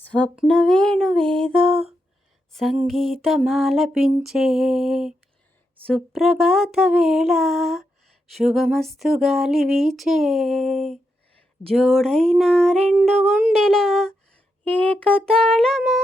స్వప్న వేణువేదో సంగీతమాలపించే సుప్రభాత వేళ శుభమస్తు గాలి వీచే. జోడైన రెండు గుండెల ఏకతాళమో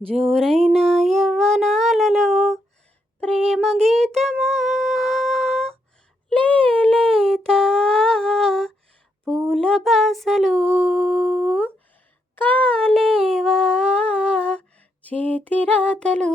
జోరైన యవ్వన ప్రేమ గీతమో లేలేత పూల బాసలు కాలేవా చేతిరాతలు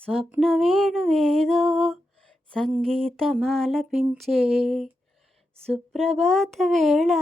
స్వప్న వేణువేదో సంగీతమాలపించే సుప్రభాత వేళ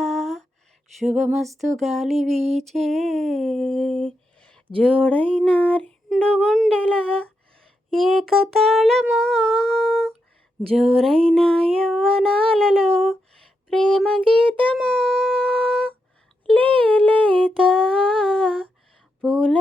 శుభమస్తు గాలి వీచే. జోడైన రెండు గుండెల ఏకతాళమో జోరైన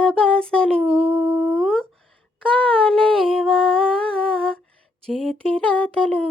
పూల బాసలు కాలేవా? చేతిరాతలు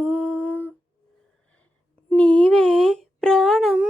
నీవే ప్రాణం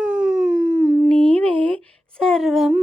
నీవే సర్వం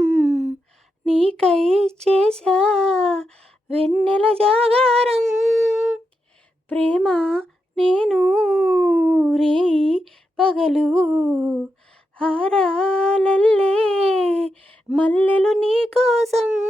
నీకై చేశా వెన్నెల జాగారం. ప్రేమ నేను రేయి పగలు హారాలల్లే మల్లెలు నీకోసం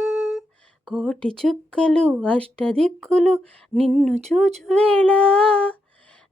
కోటి చుక్కలు అష్టదిక్కులు నిన్ను చూచువేళ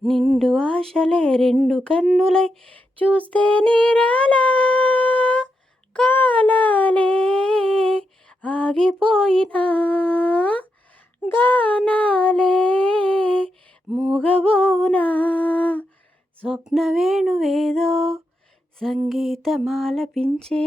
నిండు ఆశలే రెండు కన్నులై చూస్తే నీరాలా. కాలాలే ఆగిపోయినా గానాలే మూగబోనా స్వప్న వేణువేదో సంగీతమాలపించే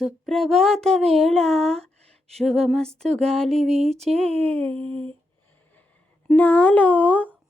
సుప్రభాత వేళ. శుభమస్తు గాలి వీచే. నాలో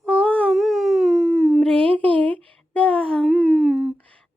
ఓం రేగే దాహం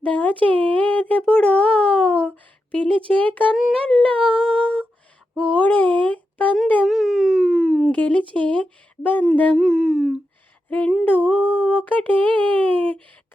దాచేదెప్పుడో పిలిచే కన్నల్లో ఓడే పందెం గెలిచే బంధం రెండు ఒకటే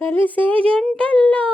కలిసే జంటల్లో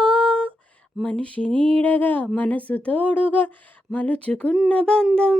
మనిషి నీడగా మనసు తోడుగా మలుచుకున్న బంధం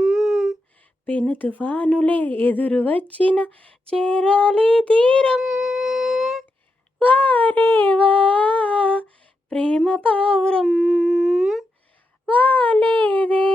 పెను తుఫానులే ఎదురు వచ్చిన చేరాలి తీరం. వారేవా ప్రేమ పావురం? వాలేదే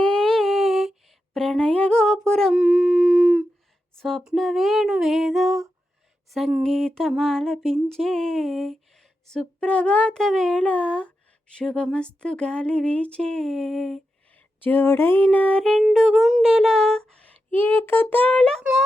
ప్రణయ గోపురం? స్వప్న వేణువేదో సంగీతమాలపించే సుప్రభాత వేళ శుభమస్తు గాలి వీచే జోడైన రెండు గుండెల ఏకతాళమో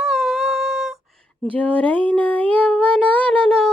జోరైన యవ్వనాలలో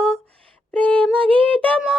ప్రేమ గీతమో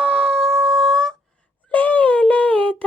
లేత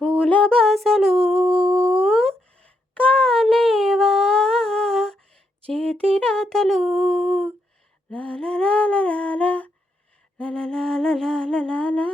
పూల బాసలు కాలేవా చేతి రాతలు లాలా లాలా లాలా లాలా లాలా లాలా